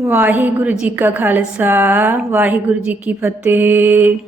ਵਾਹਿਗੁਰੂ ਜੀ ਕਾ ਖਾਲਸਾ, ਵਾਹਿਗੁਰੂ ਜੀ ਕੀ ਫਤਿਹ।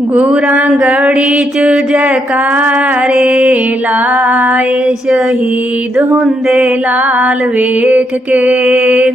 ਗੁਰਾਂ ਗੜੀ ਚ ਜੈਕਾਰੇ ਲਾਏ, ਸ਼ਹੀਦ ਹੁੰਦੇ ਲਾਲ ਵੇਖ ਕੇ।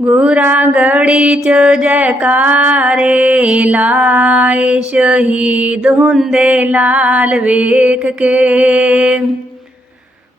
ਗੁਰਾਂ ਗੜੀ ਚ ਜੈਕਾਰੇ ਲਾਏ, ਸ਼ਹੀਦ ਹੁੰਦੇ ਲਾਲ ਵੇਖ ਕੇ।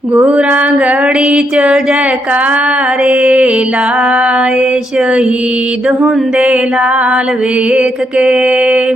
ਗੁਰਾਂਗੜੀ ਚ ਜੈਕਾਰੇ ਲਾਏ, ਸ਼ਹੀਦ ਹੁੰਦੇ ਲਾਲ ਵੇਖ ਕੇ।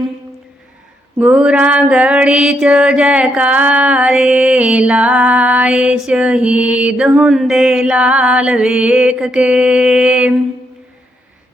ਗੁਰਾਂਗੜੀ ਚ ਜੈਕਾਰੇ ਲਾਏ, ਸ਼ਹੀਦ ਹੁੰਦੇ ਲਾਲ ਵੇਖ ਕੇ।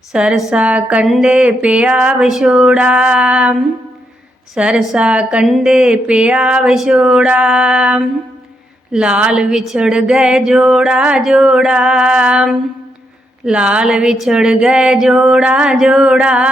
ਸਰਸਾ ਕੰਡੇ ਪਿਆ ਵਿਛੋੜਾ, ਸਰਸਾ ਕੰਡੇ ਪਿਆ ਵਿਛੋੜਾ। ਲਾਲ ਵਿਛੜ ਗਏ ਜੋੜਾ ਜੋੜਾ। ਲਾਲ ਵਿਛੜ ਗਏ ਜੋੜਾ ਜੋੜਾ।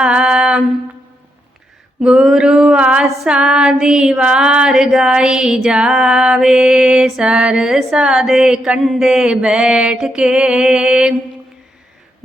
ਗੁਰੂ ਆਸਾ ਦੀ ਵਾਰ ਗਾਈ ਜਾਵੇ, ਸਰਸਾ ਦੇ ਕੰਡੇ ਬੈਠ ਕੇ।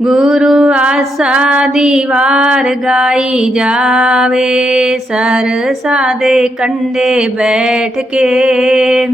ਗੁਰੂ ਆਸਾ ਦੀ ਵਾਰ ਗਾਈ ਜਾਵੇ, ਸਰਸਾ ਦੇ ਕੰਡੇ ਬੈਠ ਕੇ।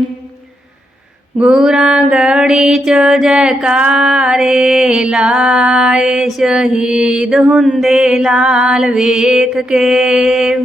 ਗੁਰਾਂ ਗੜੀ ਚ ਜੈਕਾਰੇ ਲਾਏ, ਸ਼ਹੀਦ ਹੁੰਦੇ ਲਾਲ ਵੇਖ ਕੇ।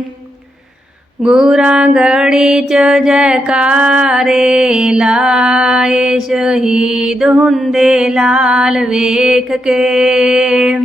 ਗੁਰਾਂ ਗੜੀ ਚ ਜੈਕਾਰੇ ਲਾਏ, ਸ਼ਹੀਦ ਹੁੰਦੇ ਲਾਲ ਵੇਖ ਕੇ।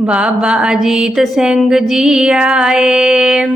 ਬਾਬਾ ਅਜੀਤ ਸਿੰਘ ਜੀ ਆਏ।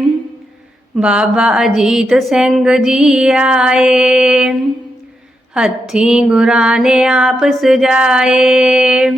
ਬਾਬਾ ਅਜੀਤ ਸਿੰਘ ਜੀ ਆਏ। ਹੱਥੀ ਗੁਰਾਂ ਨੇ ਆਪ ਸਜਾਏ।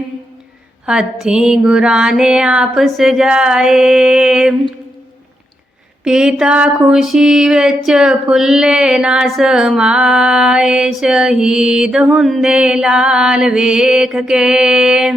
ਹੱਥੀ ਗੁਰਾਂ ਨੇ ਆਪ ਸਜਾਏ। ਪਿਤਾ ਖੁਸ਼ੀ ਵਿੱਚ ਫੁੱਲੇ ਨਾ ਸਮਾਏ। ਸ਼ਹੀਦ ਹੁੰਦੇ ਲਾਲ ਵੇਖ ਕੇ।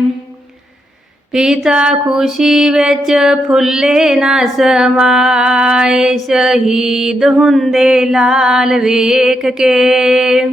ਪਿਤਾ ਖੁਸ਼ੀ ਵਿੱਚ ਫੁੱਲੇ ਨਾ ਸਮਾਏ, ਸ਼ਹੀਦ ਹੁੰਦੇ ਲਾਲ ਵੇਖ ਕੇ।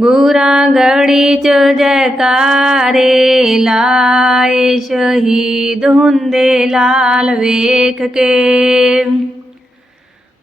ਗੁਰਾਂ ਗੜੀ ਚ ਜੈਕਾਰੇ ਲਾਏ, ਸ਼ਹੀਦ ਹੁੰਦੇ ਲਾਲ ਵੇਖ ਕੇ।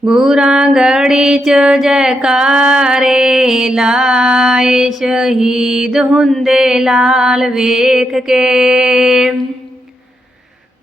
ਗੁਰਾਂਗੜੀ ਚ ਜੈਕਾਰੇ ਲਾਏ, ਸ਼ਹੀਦ ਹੁੰਦੇ ਲਾਲ ਵੇਖ ਕੇ।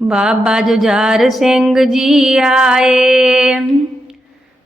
ਬਾਬਾ ਜੁਝਾਰ ਸਿੰਘ ਜੀ ਆਏ,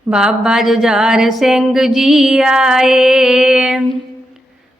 ਬਾਬਾ ਜੁਝਾਰ ਸਿੰਘ ਜੀ ਆਏ।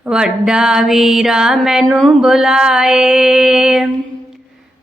ਵੱਡਾ ਵੀਰਾ ਮੈਨੂੰ ਬੁਲਾਏ,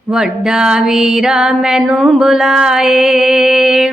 ਵੱਡਾ ਵੀਰਾ ਮੈਨੂੰ ਬੁਲਾਏ।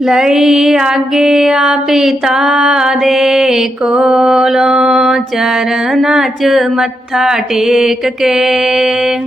ਲਈ ਆਗੇ ਪਿਤਾ ਦੇ ਕੋਲੋਂ ਚਰਨਾਂ 'ਚ ਮੱਥਾ ਟੇਕ ਕੇ।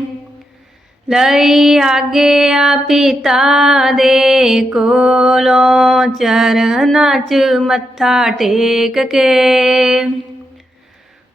ਲਈ ਆਗੇ ਪਿਤਾ ਦੇ ਕੋਲੋਂ ਚਰਨਾਂ 'ਚ ਮੱਥਾ ਟੇਕ ਕੇ।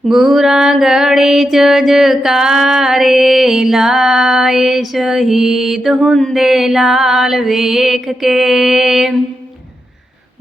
ਗੁਰਾਂ ਗੜੀ ਚ ਜਕਾਰੇ ਲਾਏ, ਸ਼ਹੀਦ ਹੁੰਦੇ ਲਾਲ ਵੇਖ ਕੇ।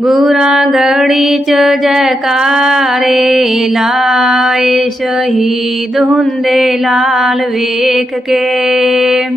ਗੁਰਾਂ ਗੜੀ ਚ ਜਕਾਰੇ ਲਾਏ, ਸ਼ਹੀਦ ਹੁੰਦੇ ਲਾਲ ਵੇਖ ਕੇ।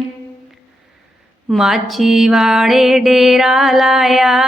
ਮਾਛੀ ਵਾੜੇ ਡੇਰਾ ਲਾਇਆ।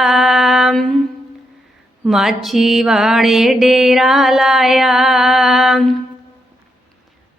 ਮਾਛੀ ਵਾੜੇ ਡੇਰਾ ਲਾਇਆ।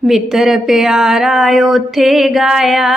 ਮਿੱਤਰ ਪਿਆਰਾ ਉਥੇ ਗਾਇਆ।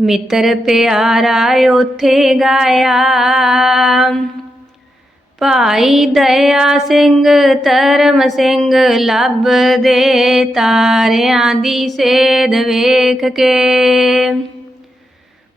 ਮਿੱਤਰ ਪਿਆਰਾ ਉਥੇ ਗਾਇਆ। ਭਾਈ ਦਇਆ ਸਿੰਘ, ਧਰਮ ਸਿੰਘ ਲੱਭਦੇ ਤਾਰਿਆਂ ਦੀ ਸੇਧ ਵੇਖ ਕੇ।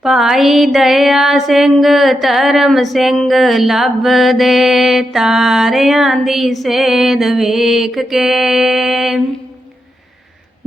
ਭਾਈ ਦਇਆ ਸਿੰਘ, ਧਰਮ ਸਿੰਘ ਲੱਭਦੇ ਤਾਰਿਆਂ ਦੀ ਸੇਧ ਵੇਖ ਕੇ।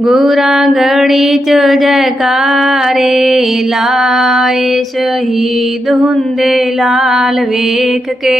ਗੁਰਾਂ ਗੜੀ ਚ ਜੈਕਾਰੇ ਲਾਏ, ਸ਼ਹੀਦ ਹੁੰਦੇ ਲਾਲ ਵੇਖ ਕੇ।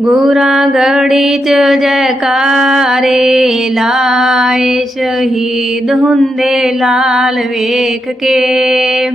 ਗੁਰਾਂ ਗੜੀ ਚ ਜੈਕਾਰੇ ਲਾਏ, ਸ਼ਹੀਦ ਹੁੰਦੇ ਲਾਲ ਵੇਖ ਕੇ।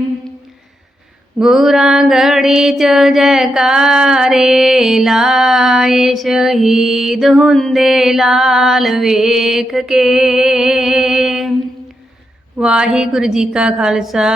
ਗੁਰਾਂ ਗੜੀ ਚ ਜੈਕਾਰੇ ਲਾਏ, ਸ਼ਹੀਦ ਹੁੰਦੇ ਲਾਲ ਵੇਖ ਕੇ। ਵਾਹਿਗੁਰੂ ਜੀ ਕਾ ਖਾਲਸਾ,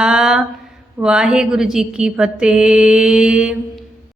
ਵਾਹਿਗੁਰੂ ਜੀ ਕੀ ਫਤਿਹ।